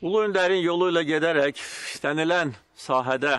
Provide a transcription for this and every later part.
Ulu öndərin yolu ilə gedərək istənilən sahədə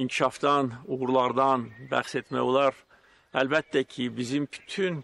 inkişafdan, uğurlardan bəhs etmək olar. Əlbəttə ki, bizim bütün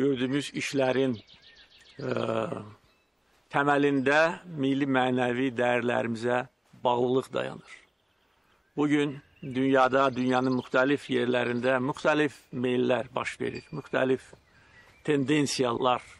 gördüyümüz işlərin ə, təməlində milli mənəvi dəyərlərimizə bağlılıq dayanır. Bu gün dünyada, dünyanın müxtəlif yerlərində müxtəlif meyllər baş verir, müxtəlif tendensiyalar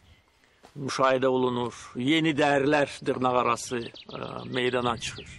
müşahidə olunur, yeni dəyərlər dırnaqarası ə, meydana çıxır.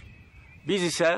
Biz isə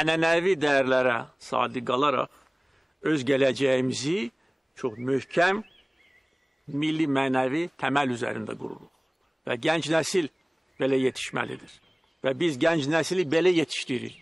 ənənəvi dəyərlərə sadiq qalaraq öz gələcəyimizi çox möhkəm milli mənəvi təməl üzərində qururuq. Və gənc nəsil belə yetişməlidir. Və biz gənc nəsili belə yetişdiririk.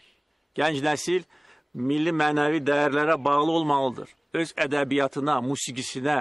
Gənc nəsil milli mənəvi dəyərlərə bağlı olmalıdır. Öz ədəbiyyatına, musiqisinə,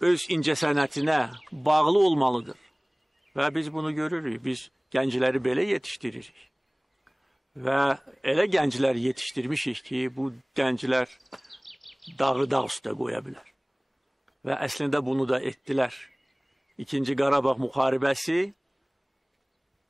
öz incəsənətinə bağlı olmalıdır. Və biz bunu görürük. Biz gəncləri belə yetişdiririk. Və elə gənclər yetişdirmişik ki, bu gənclər dağı dağ üstə qoya bilər. Və əslində bunu da etdilər. İkinci Qarabağ müharibəsi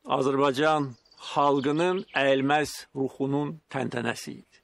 Azərbaycan xalqının əyilməz ruhunun təntənəsi idi.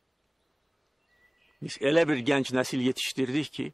Biz elə bir gənc nəsil yetişdirdik ki,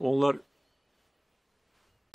onlar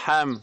həm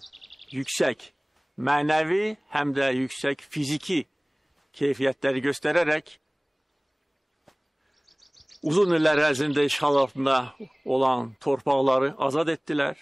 yüksək mənəvi, həm də yüksək fiziki keyfiyyətləri göstərərək uzun illər ərzində işğal altında olan torpaqları azad etdilər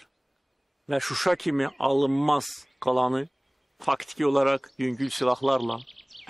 və Şuşa kimi alınmaz qalanı faktiki olaraq yüngül silahlarla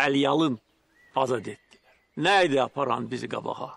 əlyalın azad etdilər. Nə idi aparan bizi qabağa?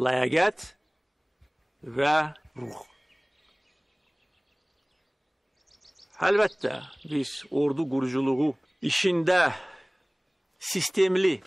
Ləyaqət və ruh. Əlbəttə, biz ordu quruculuğu işində sistemli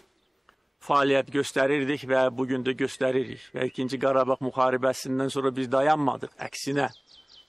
fəaliyyət göstərirdik və bu gün də göstəririk. Və 2-ci Qarabağ müharibəsindən sonra biz dayanmadıq. Əksinə,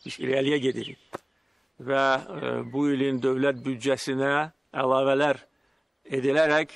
biz irəliyə gedirik. Və e, bu ilin dövlət büdcəsinə əlavələr edilərək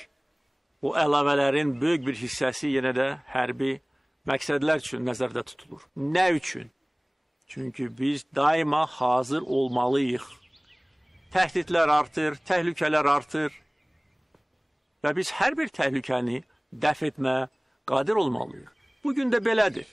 bu əlavələrin böyük bir hissəsi yenə də hərbi məqsədlər üçün nəzərdə tutulur. Nə üçün? Çünki biz daima hazır olmalıyıq. Təhdidlər artır, təhlükələr artır və biz hər bir təhlükəni dəf etməyə qadir olmalıyıq. Bu gün də belədir.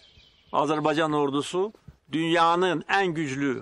Azərbaycan ordusu dünyanın ən güclü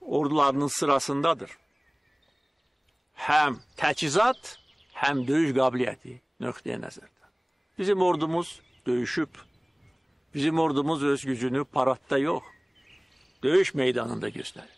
ordularının sırasındadır. Həm təchizat, həm döyüş qabiliyyəti nöqteyə nəzərdən. Bizim ordumuz döyüşüb. Bizim ordumuz öz gücünü paradda yox, döyüş meydanında göstərir.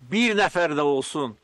Bir nəfər də olsun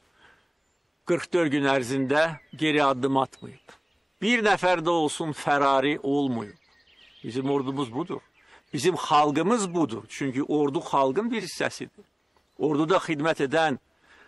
44 gün ərzində geri addım atmayıb. Bir nəfər də olsun fərari olmayıb. Bizim ordumuz budur. Bizim xalqımız budur. Çünki ordu xalqın bir hissəsidir. Orduda xidmət edən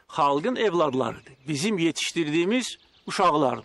xalqın evladlarıdır. Bizim yetişdirdiyimiz uşaqlardır.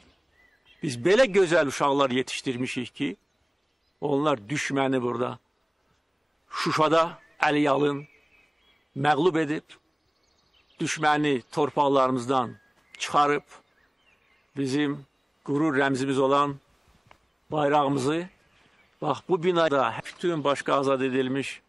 Biz belə gözəl uşaqlar yetişdirmişik ki, onlar düşməni burada Şuşada Əliyalın məğlub edib, düşməni torpaqlarımızdan çıxarıb bizim qürur rəmzimiz olan bayrağımızı bax bu binada bütün başqa azad edilmiş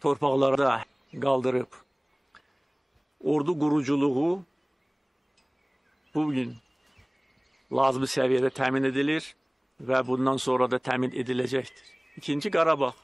torpaqlarda qaldırıb ordu quruculuğu bu gün lazımi səviyyədə təmin edilir və bundan sonra da təmin ediləcəkdir. İkinci Qarabağ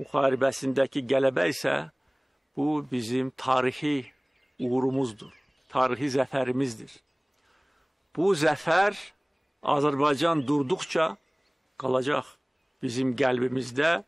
müharibəsindəki qələbə isə bu bizim tarixi uğurumuzdur tarixi zəfərimizdir. Bu zəfər Azərbaycan durduqca qalacaq bizim qəlbimizdə,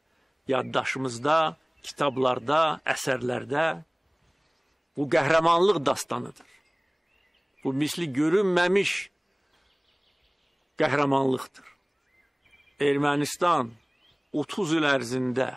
yaddaşımızda, kitablarda, əsərlərdə. Bu qəhrəmanlıq dastanıdır. Bu misli görünməmiş qəhrəmanlıqdır. Ermənistan 30 il ərzində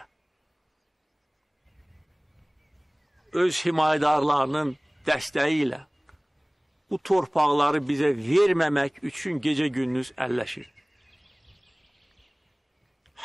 öz himayədarlarının dəstəyi ilə bu torpaqları bizə verməmək üçün gecə-gündüz əlləşir.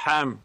Həm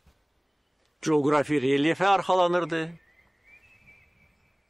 coğrafi relyefi arxalanırdı,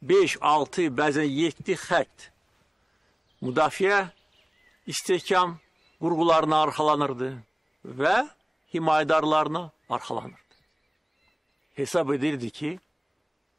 5, 6, bəzən 7 xətt müdafiə istehkam qurğularına arxalanırdı və himayədarlarına arxalanırdı. Hesab edirdi ki,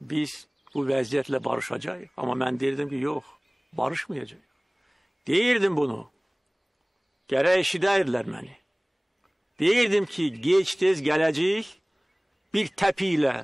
biz bu vəziyyətlə barışacağıq. Amma mən deyirdim ki, yox, barışmayacağıq. Deyirdim bunu. gərək eşidərdilər məni. Deyirdim ki, gec-tez gələcəyik, bir təpi ilə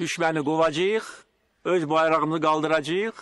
düşməni qovacağıq, öz bayrağımızı qaldıracağıq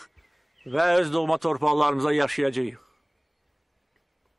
və öz doğma torpaqlarımıza yaşayacağıq.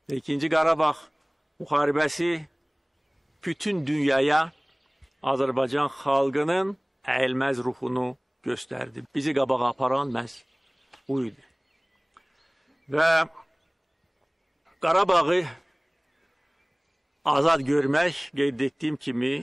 İkinci Qarabağ müharibəsi bütün dünyaya Azərbaycan xalqının əyilməz ruhunu göstərdi. Bizi qabağa aparan məhz bu idi. Və Qarabağı azad görmək qeyd etdiyim kimi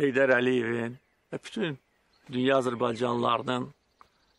Heydər Əliyevin və bütün dünya Azərbaycanlılarının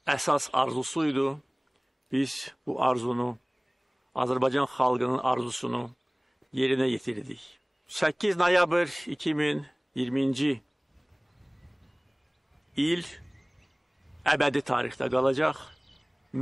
əsas arzusuydu. Biz bu arzunu Azərbaycan xalqının arzusunu yerinə yetirdik. 8 noyabr 2020-ci il əbədi tarixdə qalacaq.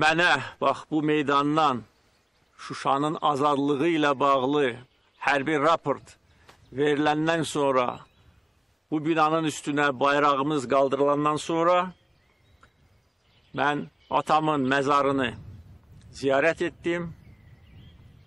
Mənə bax bu meydandan Şuşanın azadlığı ilə bağlı hərbi raport veriləndən sonra bu binanın üstünə bayrağımız qaldırılandan sonra mən atamın məzarını ziyarət etdim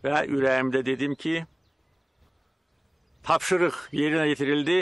və ürəyimdə dedim ki, tapşırıq yerinə yetirildi.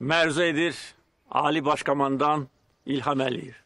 Mərzu edir Ali Başkomandan İlham Əliyev.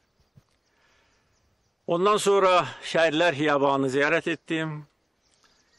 Ondan sonra şəhərlər xiyabanı ziyarət etdim.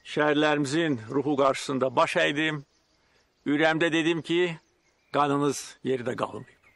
Şəhərlərimizin ruhu qarşısında baş əydim. Ürəyimdə dedim ki, qanınız yerdə qalmayıb.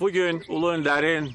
Bugün Ulu Öndərin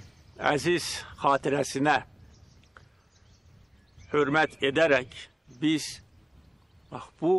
əziz xatirəsinə hörmət edərək biz bax bu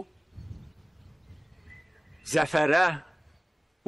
zəfərə,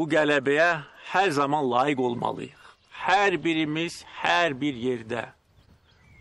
bu qələbəyə hər zaman layiq olmalıyıq. Hər birimiz hər bir yerdə.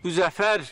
Bu zəfər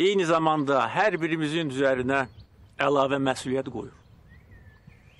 eyni zamanda hər birimizin üzərinə əlavə məsuliyyət qoyur.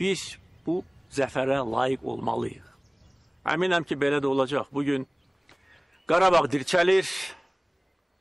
Biz bu zəfərə layiq olmalıyıq. Əminəm ki, belə də olacaq. Bugün Qarabağ dirçəlir,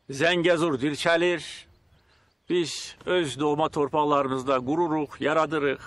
Zəngəzur dirçəlir. Biz öz doğma torpaqlarımızda qururuq, yaradırıq.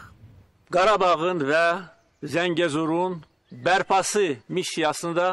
Qarabağın və Zəngəzurun bərpası missiyasını da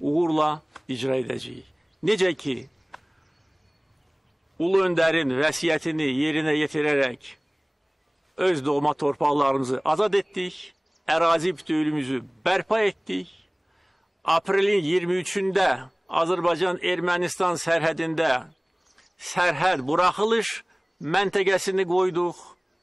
uğurla icra edəcəyik. Necə ki, Ulu Öndərin vəsiyyətini yerinə yetirərək öz doğma torpaqlarımızı azad etdik, ərazi bütövlüyümüzü bərpa etdik. Aprelin 23-də Azərbaycan-Ermənistan sərhədində sərhəd buraxılış məntəqəsini qoyduq.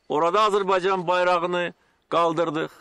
Orada Azərbaycan bayrağını qaldırdıq.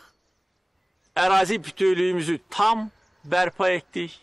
Ərazi bütövlüyümüzü tam bərpa etdik.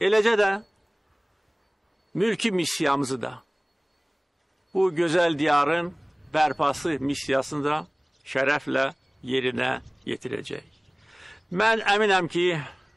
Eləcə də mülki missiyamızı da bu gözəl diyarın bərpası missiyasını da şərəflə yerinə yetirəcək. Mən əminəm ki,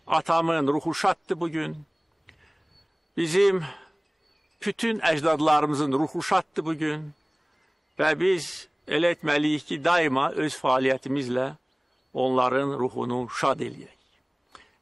atamın ruhu şaddır bugün. Bizim bütün əcdadlarımızın ruhu şaddır bugün və biz elə etməliyik ki, daima öz fəaliyyətimizlə onların ruhunu şad eləyək.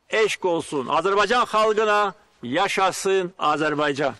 Eşq olsun Azərbaycan xalqına, yaşasın Azərbaycan.